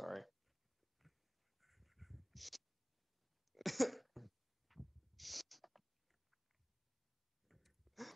Sorry.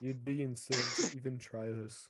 You'd be insane to even try this.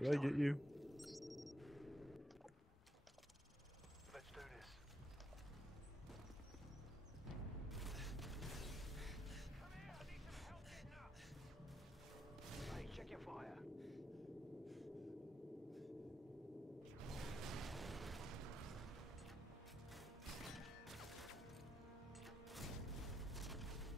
Did I get you?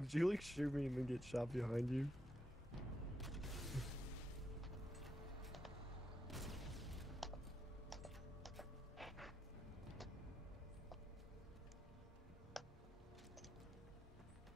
Ready. Did you like shoot me and then get shot behind you?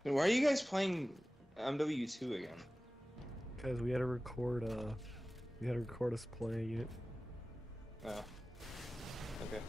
Why are you guys playing MW2 again? Because we had to record uh we had to record us playing it. Oh. Okay.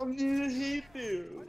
I need hate you.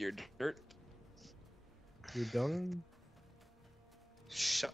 You're dirt. You're done? Shut.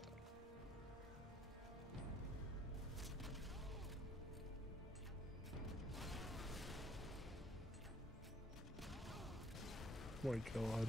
Oh my god.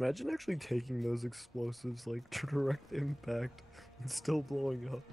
Imagine actually taking those explosives like to direct impact and still blowing up.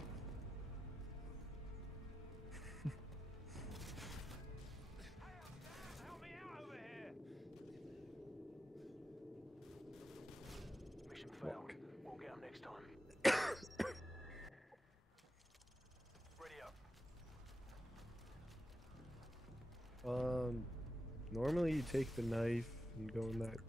Take the knife and go in that.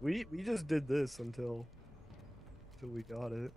We we just did this until until we got it.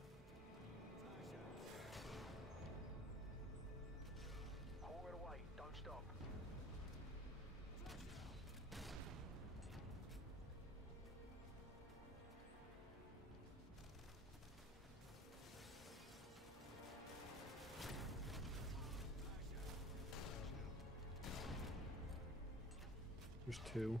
There's two.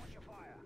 Watch your fire.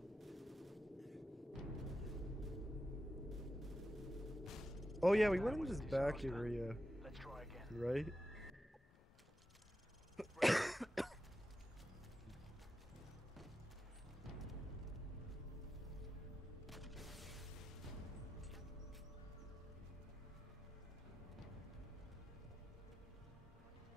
Oh yeah, we went in this back area, Let's try again. right?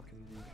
Fucking dude.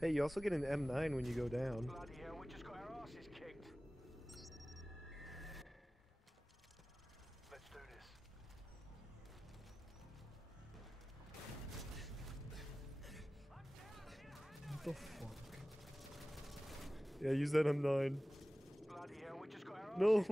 Hey, you also get an M9 when you go down. Bloody hell, we just got our asses kicked. Let's do this. What the fuck? Yeah, use that M9. Bloody hell, we just got our No.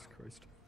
Jesus Christ.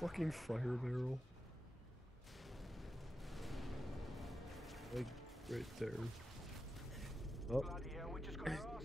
Fucking fire barrel. Like, right there. Oh,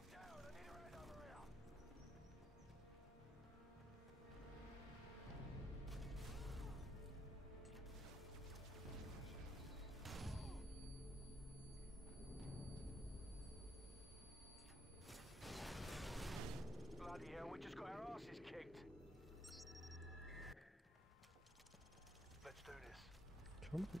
Come on.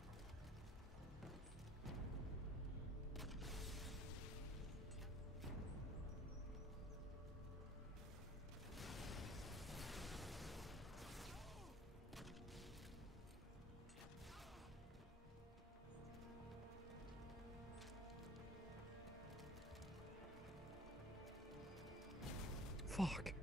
Fuck.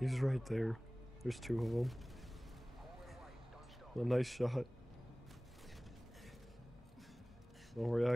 He's right there. There's two of them. A nice shot.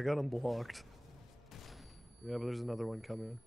Got him blocked. Yeah, but there's another one coming.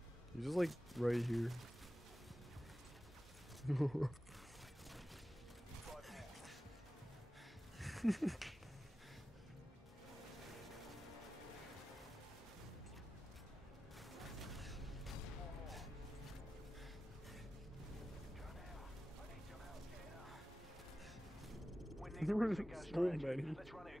There were so many. Let's run it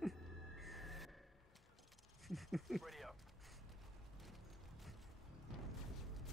again.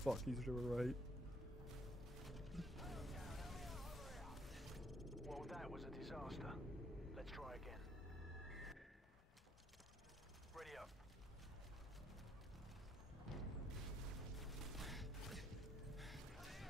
Fuck, he's to the right. Well, that was a disaster. Let's try again. Ready up.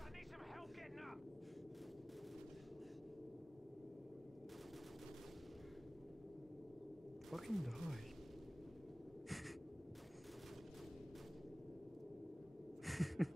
I need some help getting up. Fucking die.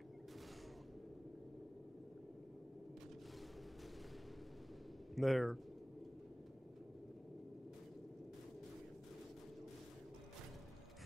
there.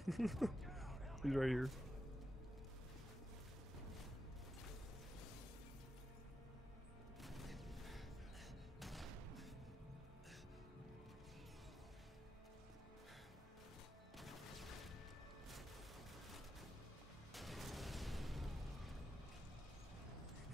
He's right here.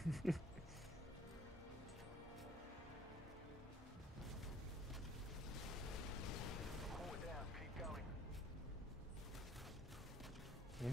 Oh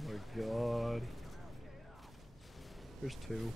my god. There's two.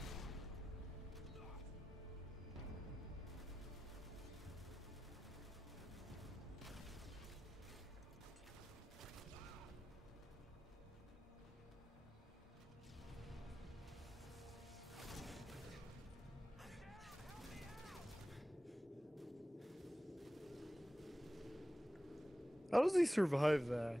How does he survive that?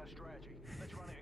Our strategy. Let's run it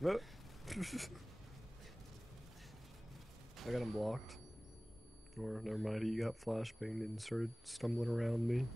I got him blocked. Or never mind, he got flashbanged and started stumbling around me.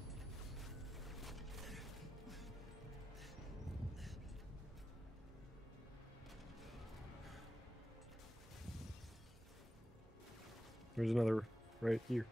There's another right here.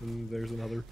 And there's another.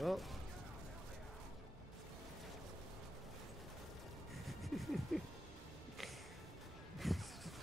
Well.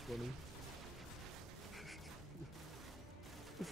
funny.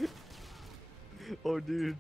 oh, dude.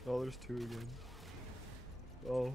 oh, there's two again. Oh.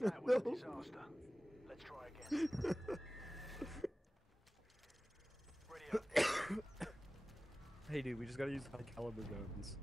That was a disaster. Let's try again. Hey, dude, we just gotta use high caliber guns.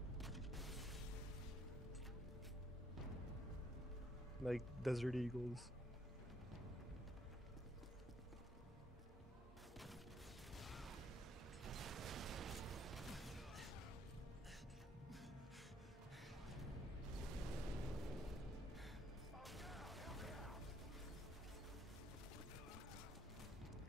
Like Desert Eagles.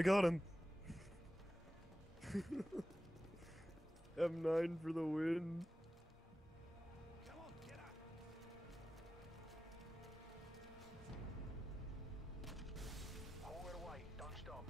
I got him. M9 for the win. Come on, get up. Haul it away. Don't stop.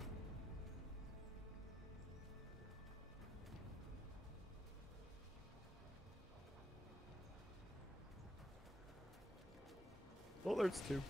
Oh, there's two.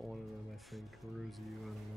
Got one of them, I think. Or is you? I don't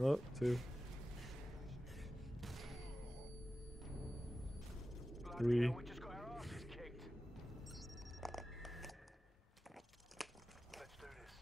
know. Two. Bloody Three. hell, we just got our asses kicked. Let's do this.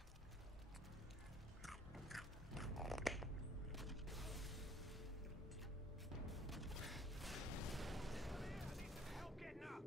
Help getting up.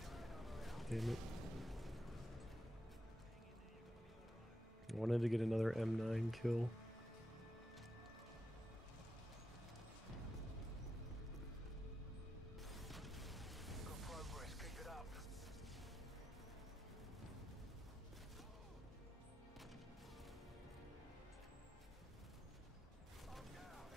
You're gonna be okay. Damn it. I wanted to get another M9 kill.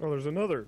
Oh, there's another.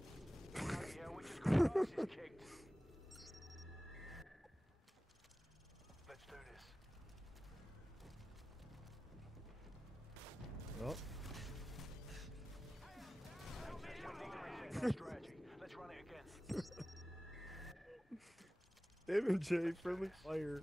Jay, friendly fire.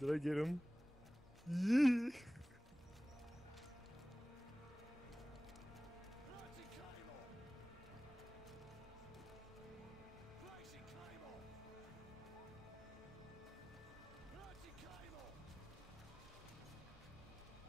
Did I get him? Yee!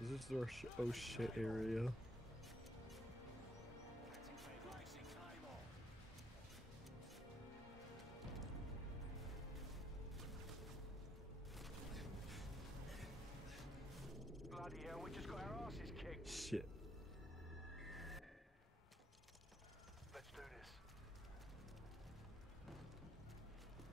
This is our sh oh shit area.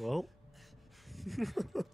Well.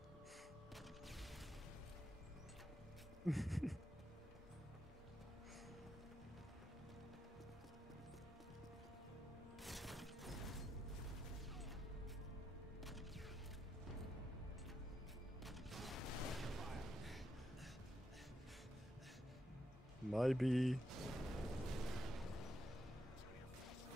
Maybe.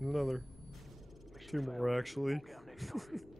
Another. Two more, actually.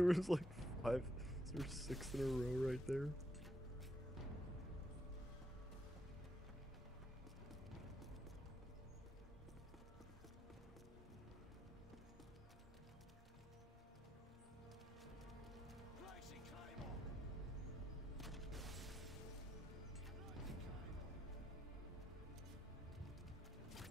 there was like five or six in a row right there.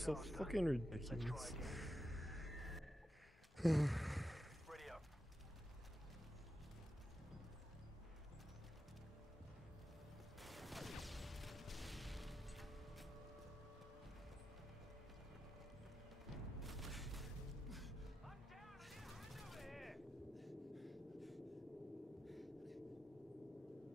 so fucking ridiculous.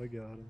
I got him.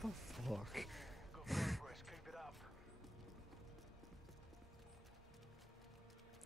The fuck?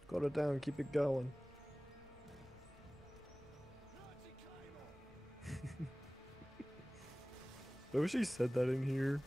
Got it down, keep it going. I wish he said that in here.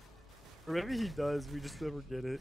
Or maybe he does, we just never get it.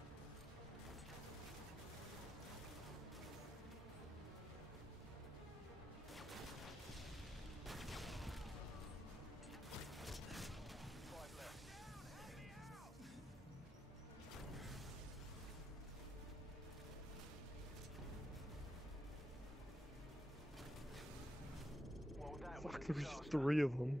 Disaster. three of them.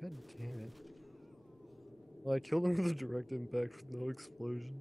God damn it. Well, I killed him with a direct impact with no explosion.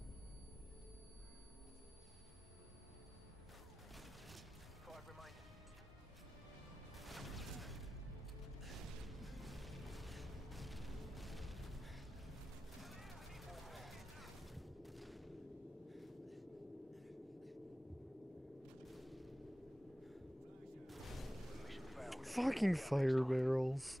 Fucking fire barrels.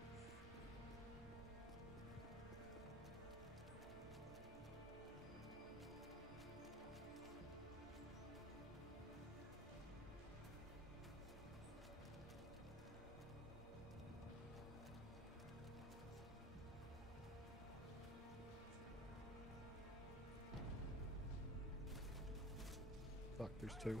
There's two.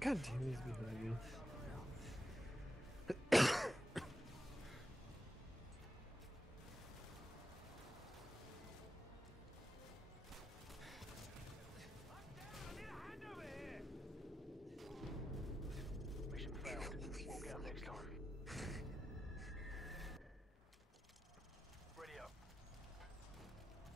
God damn, he's behind me.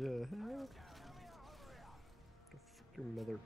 Yeah. Go fuck your mother.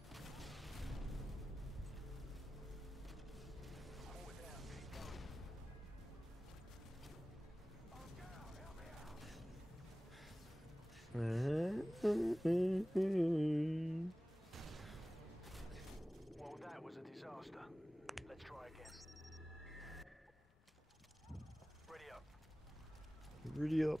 Ready up.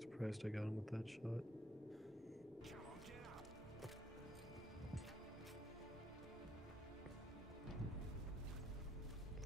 Surprised I got him with that shot.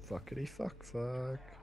Fuckity fuck fuck.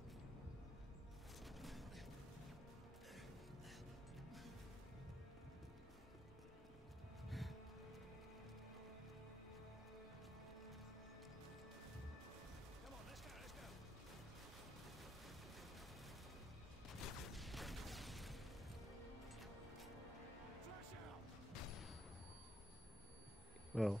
Well.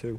Two.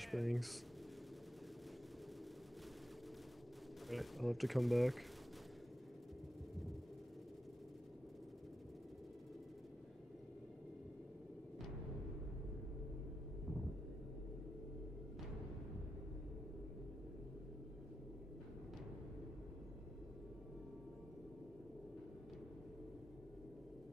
flashbangs. Alright, I'll have to come back.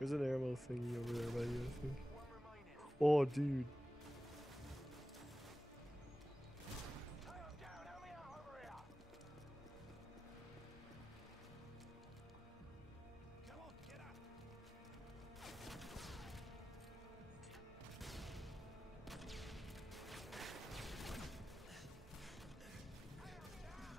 There's an ammo thingy over there by you, I think. Oh, dude.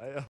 I